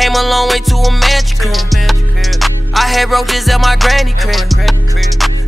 came a long way to a mansion crib. I had roaches at my granny crib.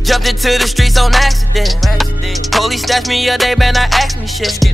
Jumped into the streets on accident. Police snatched me up, they better I asked me shit.